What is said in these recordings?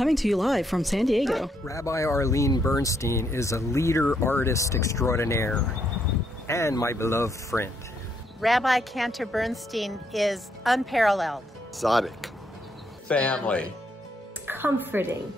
coming to you live from San Diego. Rabbi Arlene Bernstein is a leader artist extraordinaire and my beloved friend. Rabbi Cantor Bernstein is unparalleled. Exotic. Family. Comforting.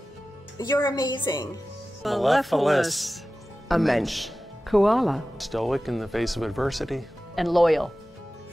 You're amazing. Mellifluous. A mensch. Koala. Stoic in the face of adversity. And loyal.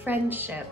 Friendship.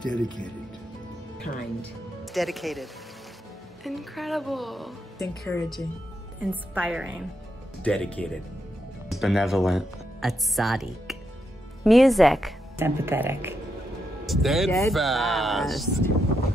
Dedicated. Kind. Dedicated. Incredible. Encouraging. Inspiring. Dedicated. Benevolent. A tzadik. Music. Empathetic. Steadfast.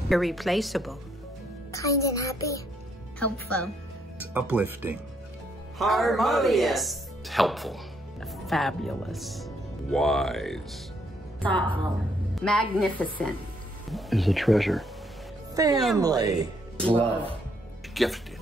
Irreplaceable. Kind and happy. Helpful. Uplifting. Harmonious. Helpful. Fabulous. Wise. Thoughtful. Magnificent. Is a treasure. Family. Love. Gifted.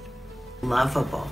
Lovable.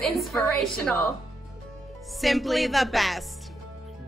Inspirational. Simply the best.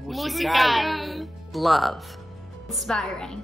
Musical. Love. Inspiring.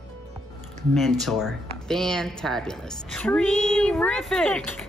Mentor. Fantabulous. Terrific.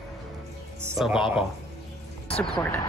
Sababa. Supportive.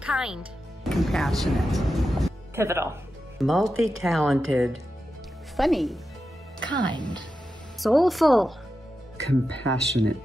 Kind. Compassionate. Pivotal. Multi-talented. Funny. Kind. Soulful. Compassionate.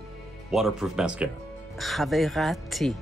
Waterproof mascara. Haverati.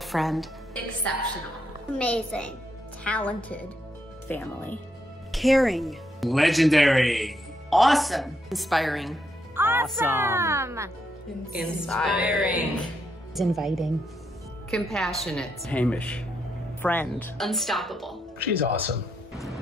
Friend. Exceptional. Amazing. Talented. Family. Caring. Legendary. Awesome. Inspiring. Awesome. Inspiring. Inviting. Compassionate. Hamish. Friend. Unstoppable. She's awesome.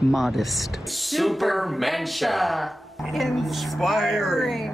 Modest. Supermensha. Inspiring.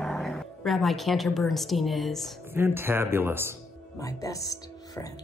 Rabbi Cantor Bernstein is Fantabulous. My best friend.